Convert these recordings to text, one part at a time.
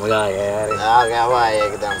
मज़ा आ गया यार। आ गया भाई एकदम।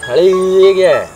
साले ये क्या है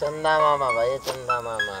चंदा मामा भाई चंदा मामा।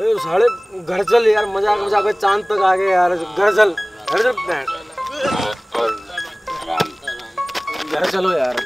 ए साले घर चल यार मज़ाक मज़ाक में चाँद तक आ गए यार घर चल घर चल। घर चलो यार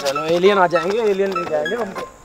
चलो एलियन आ जाएँगे एलियन ले जाएँगे हमको।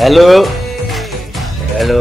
हेलो हेलो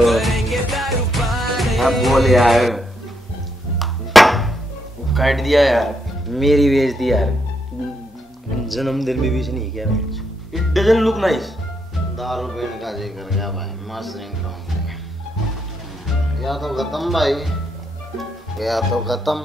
हाँ बोल यार। काट दिया यार। मेरी बेइज्जती यार। जन्मदिन में भी नहीं किया इट डजंट लुक नाइस दारू पीने का जी कर गया भाई। मस्त पे या तो खत्म भाई। या तो खत्म।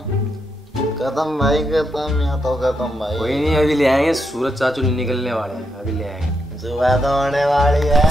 खत्म भाई खत्म। या तो खत्म भाई। कोई नहीं अभी ले आएँगे। सूरज चाचू नहीं निकलने वाले हैं। अभी ले आएँगे। सुबह तो होने वाली है।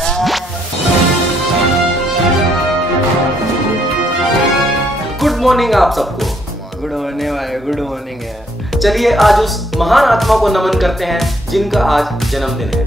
गुड मॉर्निंग आप सबको। गुड मॉर्निंग भाई गुड मॉर्निंग है। चलिए आज उस महान आत्मा को नमन करते हैं जिनका आज जन्मदिन है।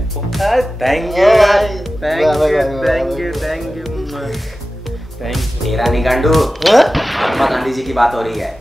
Thank you thank you thank you thank you thank तेरा नहीं महात्मा गांधी जी की बात हो रही है।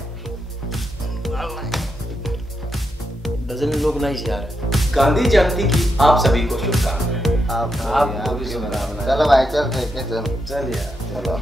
डजन लोग नाइस यार। गांधी जयंती की आप सभी को शुभकामनाएँ। आप आपको भी शुभकामनाएँ। चलो भाई चल फेंके चल। चल यार। चलो।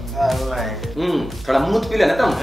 हम्म थोड़ा मूत पी लेना तुम।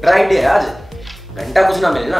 ड्राई डे है आज। घंटा कुछ ना मिलना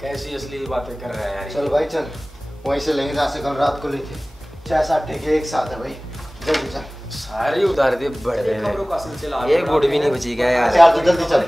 कैसी असली बातें कर रहा है यार चल भाई चल। वहीं से लेंगे जहाँ से कल रात को ली थी। छह सात ठेके एक साथ है भाई। जल्दी चल। सारे उतार दे बढ़ रहे हैं। एक गुड़ भी नहीं बची गया यार यार तो जल्दी चल।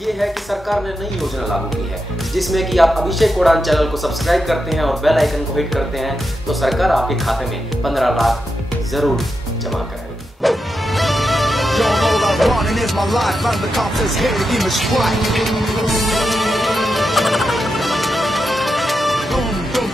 ये है कि सरकार ने नई योजना लागू की है जिसमें कि आप अभिषेक कोडान चैनल को सब्सक्राइब करते हैं और बेल आइकन को हिट करते हैं तो सरकार आपके खाते में 15 लाख ज़रूर जमा कराएगी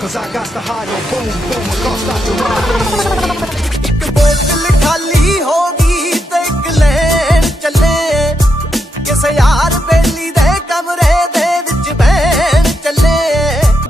cause I got the high, boom, boom, across the ride.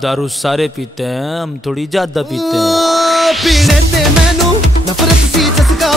दारू सारे पीते हैं हम थोड़ी ज़्यादा पीते हैं। मैनू नफरत सी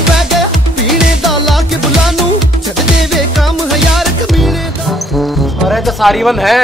पै गया। पीने दा ला के बुलानू काम यार कमीने अरे तो सारी बंद है।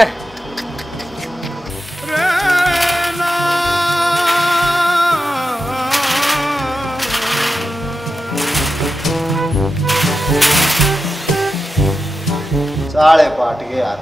साले पाट के यार।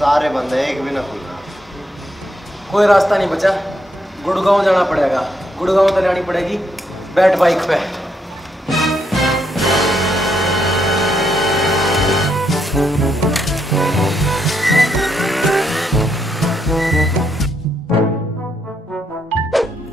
सारे बंदे एक भी ना खुल कोई रास्ता नहीं बचा। गुड़गांव जाना पड़ेगा। गुड़गांव तो जानी पड़ेगी। बैट बाइक पे।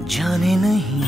जाने नहीं।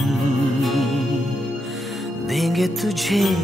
देंगे तुझे।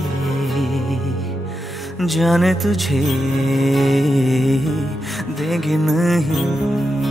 जाने तुझे। देंगे नहीं।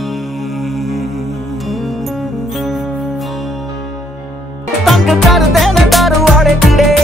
ਤੰਗ ਕਰਦੇ ਨੇ ਦਾਰੂ ਵਾਲੇ ਕੀੜੇ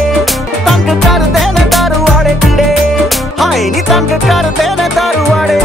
ਤੰਗ ਕਰਦੇ ਨੇ ਦਾਰੂ ਵਾਲੇ ਕੀੜੇ ਹਾਏ ਨੀ ਤੰਗ ਕਰਦੇ ਨੇ ਦਾਰੂ ਵਾਲੇ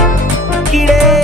ਕੀੜੇ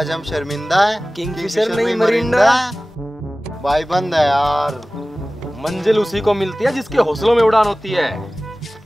आज हम शर्मिंदा है। किंगफिशर नहीं मरिंडा। भाई बंद है यार। मंजिल उसी को मिलती है जिसके हौसलों में उड़ान होती है।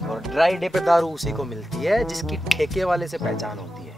और ड्राई डे पे दारू उसी को मिलती है जिसकी ठेके वाले से पहचान होती है।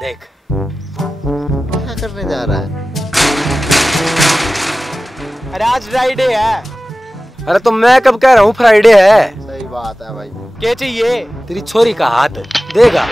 देख। क्या करने जा रहा है? अरे आज ड्राई डे है। अरे तो मैं कब कह रहा हूँ फ्राइडे है। सही बात है भाई। क्या चाहिए? तेरी छोरी का हाथ। देगा।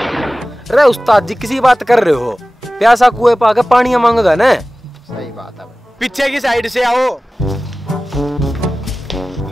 अरे उस्ताद जी किसी बात कर रहे हो? प्यासा कुएँ पा के पानी मांगेगा ना। सही बात है पीछे की साइड से आओ।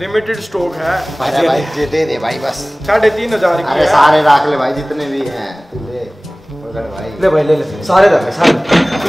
लिमिटेड स्टॉक है। अरे भाई जे दे दे भाई बस। साढ़े तीन हज़ार अरे सारे रख ले भाई जितने भी हैं। तू ले पकड़ भाई। ले भाई ले ले। सारे रख ले सारे।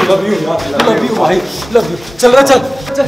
लव यू यार लव यू भाई। लव यू चल रहा चल चल।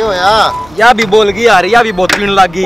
अरे क्यों होया या भी बोल गई यार या भी बहुत पीने लगी।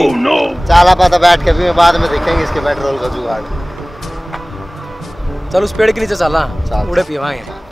चाला पाता बैठ के भी बाद में देखेंगे इसके पेट्रोल का जुगाड़। चल उस पेड़ के नीचे चला उड़े पीवाएँगे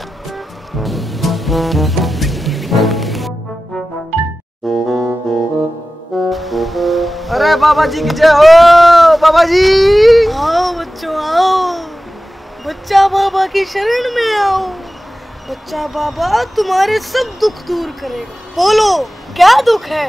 अरे बाबा जी की जय हो बाबा जी आओ बच्चों आओ। बच्चा बाबा की शरण में आओ। बच्चा बाबा तुम्हारे सब दुख दूर करेगा। बोलो क्या दुख है?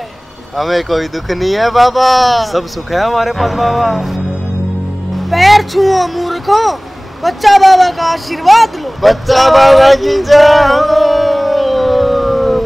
हमें कोई दुख नहीं है बाबा। सब सुख है हमारे पास बाबा। पैर छुओ मूर्खों। बच्चा बाबा का आशीर्वाद लो। बच्चा बाबा की जय हो।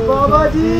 बाबा जी।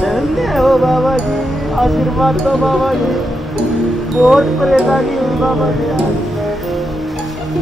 धन्य हो बाबा जी। आशीर्वाद दो बाबा जी। बहुत परेशानी हुई बाबा जी।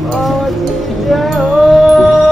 बाबा जी जय हो।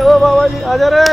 हो बाबा जी आजा रे।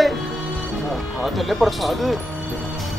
हाँ तो ले प्रसाद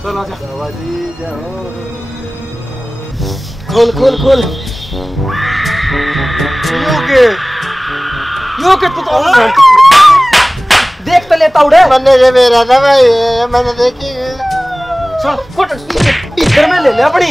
चल आजा बाबा जी जय हो। खोल खोल खोल। योगे। योगे तू तो देख तो लेता उड़े मैंने ये मेरा ना भाई मैंने देखी। चल फट इधर में ले ले अपनी।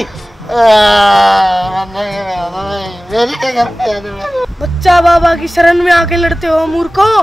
मैंने ये मेरा ना भाई मेरी क्या गलती है तुम्हें बच्चा बाबा की शरण में आके लड़ते हो मूर्खों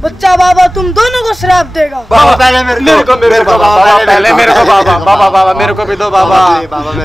बच्चा बाबा तुम दोनों को श्राप देगा। बाबा पहले मेरे मेरे को मेरे को बाबा पहले मेरे को बाबा बाबा बाबा मेरे को भी दो बाबा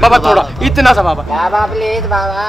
बाबा, थोड़ा इतना सा बाबा। बाबा प्लीज़ बाबा।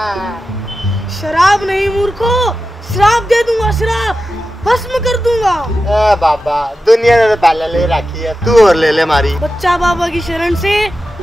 शराब नहीं मूर्खों। श्राप दे दूँगा श्राप। भस्म कर दूँगा। ए बाबा दुनिया ने तो पहले ले रखी है। तू और ले ले मारी। बच्चा बाबा की शरण से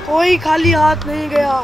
कोई खाली हाथ नहीं गया।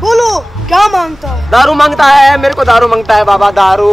बोलो क्या माँगता है? दारू माँगता है मेरे को दारू माँगता है बाबा दारू।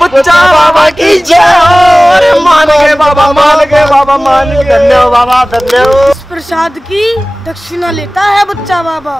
बच्चा बाबा की जय। मान गए बाबा मान गए बाबा मान गए। धन्य बाबा धन्य इस प्रसाद की दक्षिणा लेता है बच्चा बाबा।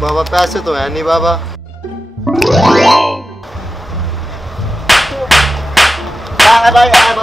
बाबा पैसे तो है नहीं बाबा।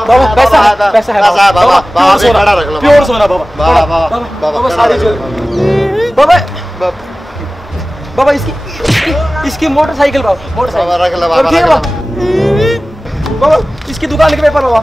बाबा पैसा है पैसा है बाबा। बाबा सोना रख लो। प्योर सोना बाबा। बाबा बाबा बाबा बाबा बाबा खड़ा सारी। बाबा बाबा बाबा इसकी इसकी मोटरसाइकिल बाबा मोटरसाइकिल। बाबा रख लो, बाबा बाबा इसकी दुकान के पेपर बाबा।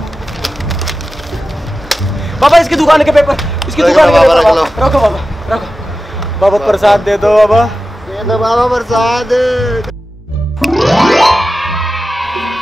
बाबा इसकी दुकान के पेपर इसकी दुकान के पेपर रखो बाबा। रखो बाबा प्रसाद दे दो बाबा। ये तो बाबा प्रसाद।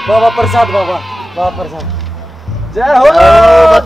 बाबा प्रसाद बाबा बाबा प्रसाद। जय हो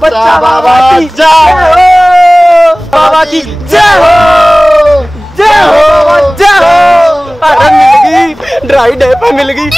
बच्चा बाबा की जय हो। बाबा की जय हो। जय हो। जय हो अरे मिल गई ड्राई डाइपर मिल गई।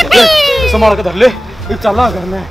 संभाल के धर ले। चला घर में।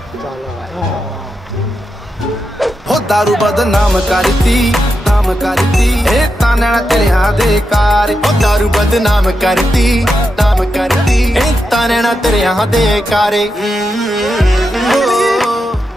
हो दारू बदनाम करती नाम करती। ए ताना तेरे हाथ कार। हो दारू बदनाम करती नाम करती। ए ताना तेरे हाथ कार।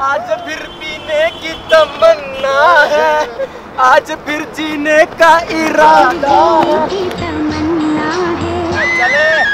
आज फिर पीने की तमन्ना है। आज फिर जीने का इरादा है।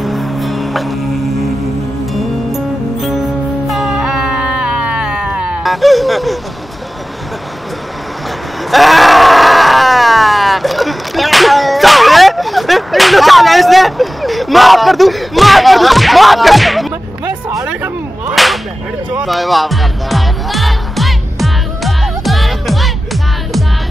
माफ़ कर दूँ माफ़ कर दूँ माफ़ कर मैं, मैं साले का मार बैठ जो भाई माफ़ कर दे भाई।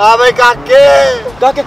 हाँ भाई काके काके।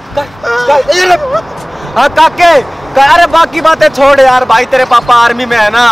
हाँ काके अरे बाकी बातें छोड़ यार भाई तेरे पापा आर्मी में है ना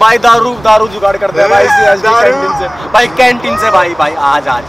भाई दारू दारू जुगाड़ करते हैं भाई सी दारू? कैंटीन से भाई कैंटीन से भाई भाई आज आज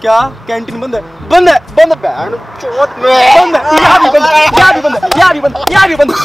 क्या? कैंटीन बंद है। बंद है, बंद बहन। चोट, बंद है यहाँ भी बंद है, यहाँ भी बंद है, यहाँ भी बंद यहाँ भी बंद है।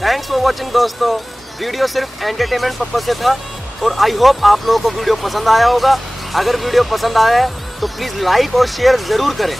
थैंक्स फॉर वॉचिंग दोस्तों। वीडियो सिर्फ़ एंटरटेनमेंट पर्पज से था, और आई होप आप लोगों को वीडियो पसंद आया होगा। अगर वीडियो पसंद आया है तो प्लीज़ लाइक और शेयर ज़रूर करें।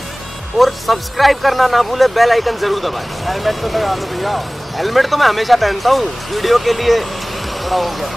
और सब्सक्राइब करना ना भूले बेल आइकन ज़रूर दबाए। हेलमेट तो लगा लो भैया हेलमेट तो मैं हमेशा पहनता हूँ वीडियो के लिए थोड़ा हो गया।